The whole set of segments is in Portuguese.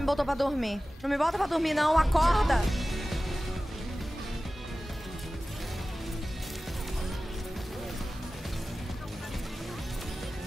me botou pra dormir. Não me bota pra dormir, não. Acorda.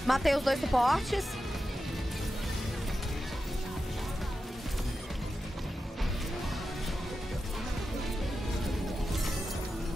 Matei os dois suportes.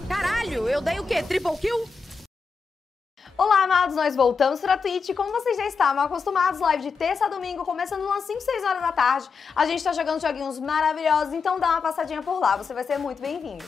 Caralho, eu dei o quê? Triple kill? Olá, amados, nós voltamos para a Twitch. Como vocês já estavam acostumados, live de terça a domingo, começando umas 5, 6 horas da tarde. A gente tá jogando joguinhos maravilhosos, então dá uma passadinha por lá, você vai ser muito bem-vindo.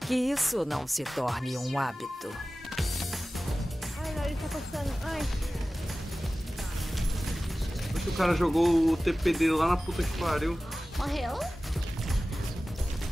Que isso não se torne um hábito. Ai, nariz tá coçando. Ai. O cara jogou o TP dele lá na puta que pariu. Morreu?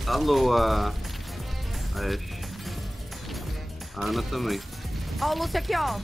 Alô, a. A Ashe. A Ana também. Ó o Lúcio aqui, ó.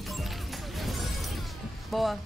Boa.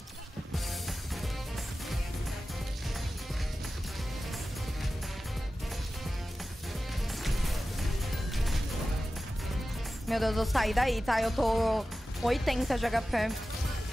Meu Deus, eu saí daí, tá? Eu tô 80 de HP.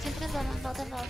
Entra zona, volta, volta.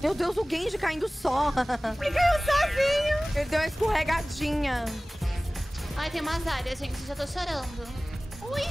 Meu Deus, o Genji caindo só. Ele caiu sozinho. Ele deu uma escorregadinha. Ai, tem umas áreas, gente. Já tô chorando. Ui!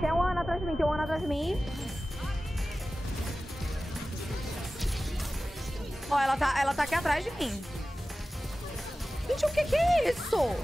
Tem um ano atrás de mim, tem um ano atrás de mim. Ó, ela tá, ela tá aqui atrás de mim. Gente, o que que é isso?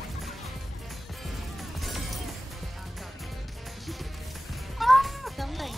Também.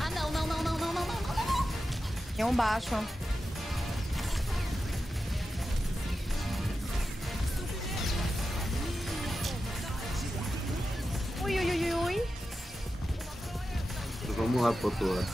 Ah, não, não, não, não, não, não, não, não. Tem um baixo. Vamos lá pro outro lado.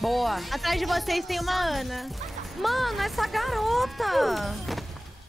Boa. Atrás de vocês tem uma Ana. Mano, essa garota!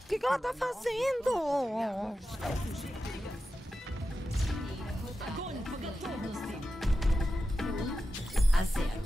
O que, que ela tá fazendo? A zero.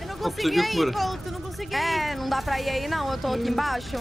Eu não consegui ir, cura. Couto, não consegui ir. É, não dá pra ir aí não, eu tô aqui embaixo.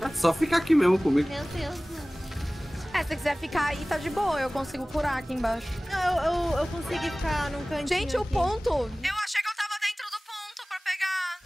É só ficar aqui mesmo comigo. Meu Deus, mano. É, se você quiser ficar aí, tá de boa, eu consigo curar aqui embaixo. Não, eu, eu, eu consegui ficar num cantinho Gente, o aqui. ponto... Eu achei que eu tava dentro do ponto pra pegar.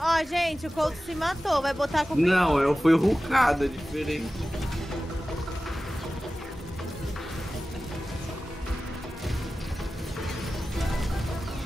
Ó, gente, o Couto se matou. Vai botar comigo. Não, eu fui rucada, diferente.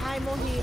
Ai, morri.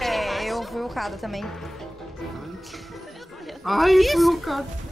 É, eu fui o cada também. Ai, fui rucada.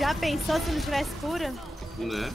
Já pensou se não tivesse cura? Né?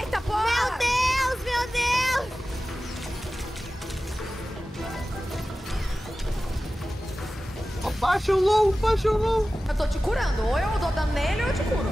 Eita, porra! Meu Deus, meu Deus! Ó, baixa o low, baixa o low. Eu tô te curando. Ou eu dou dano nele ou eu te curo.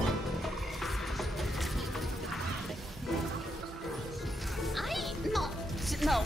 Ai, não. Não.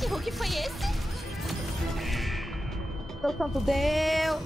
Que Hulk foi esse? Meu santo Deus.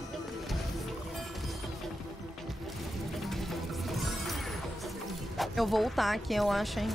Eu vou ultar aqui, eu acho, hein.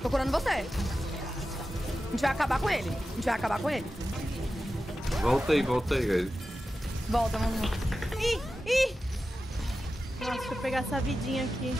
Tô curando você. A gente vai acabar com ele. A gente vai acabar com ele. Volta aí, volta aí, guys. Volta, vamos. Ih, ih! Nossa, deixa eu pegar essa vidinha aqui.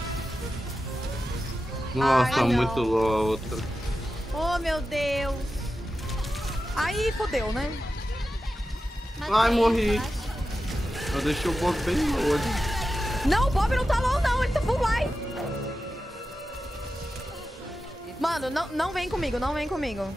Nossa, Ai, não. muito low a outra. Oh, meu Deus. Aí fodeu, né? Matei, Ai, morri. Eu deixei o Bob bem low ali. Não, o Bob não tá low, não. Ele tá full life. Mano, não, não vem comigo, não vem comigo.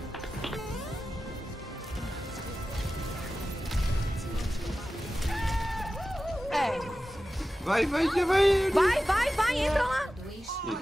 Vai, vai, já vai. Vai, vai, vai, entra lá.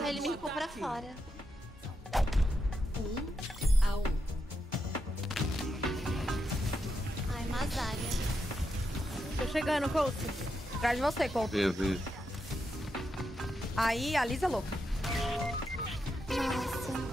Ai, ele me ficou pra fora. A um. Ai, Mazária. Tô chegando, Couto. Atrás de você, Couto. Vem, vem. Aí, a Lisa é louca. Nossa.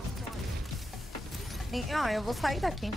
Ah, eu vou sair daqui.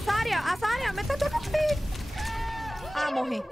Sária, a Sária, mas tá aqui. Ah, morri.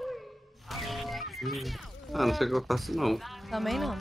Ah, não sei o que eu faço, não. Também não.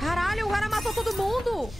Caralho, o cara matou todo mundo!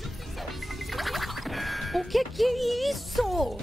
O que que é isso?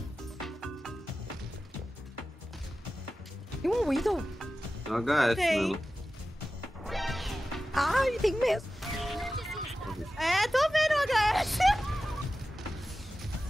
E um Window? É um HS, Tem. mano. Ai, tem mesmo. É, tô vendo o HS.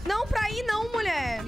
Não, pra ir não, mulher.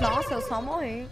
Nossa, eu só morri.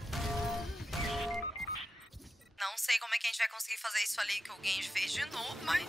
Não sei como é que a gente vai conseguir fazer isso ali que o Genji fez de novo, mas...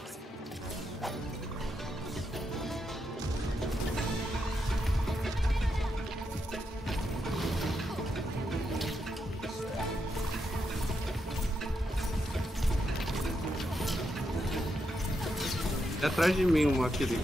É atrás de mim uma aquele.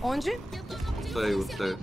Onde? Saiu, saiu.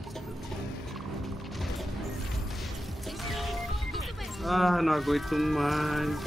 Ah, não aguento mais.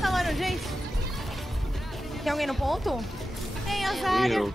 Tá, mano, gente. Tem alguém no ponto? Tem a Zarya. Eu.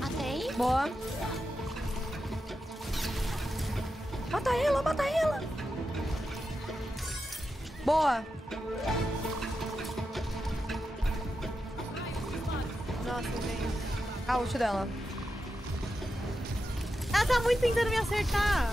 Matei. Boa. Mata ela, mata ela. Boa. Nossa, gente. A ult dela. Ela tá muito tentando me acertar.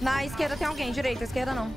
Na esquerda tem alguém, direita, esquerda não.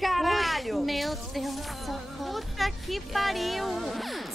Caralho! Meu Deus, socorro. Puta que pariu.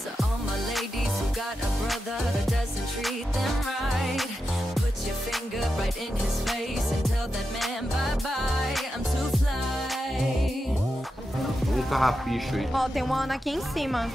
To all my ladies who got a brother that doesn't treat them right. Put your finger right in his face and tell that man bye bye. I'm too fly. Um carrapicho aí. Ó, tem uma Ana aqui em cima.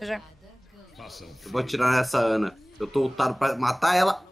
Já. Eu vou atirar nessa Ana. Eu tô lutado pra matar ela.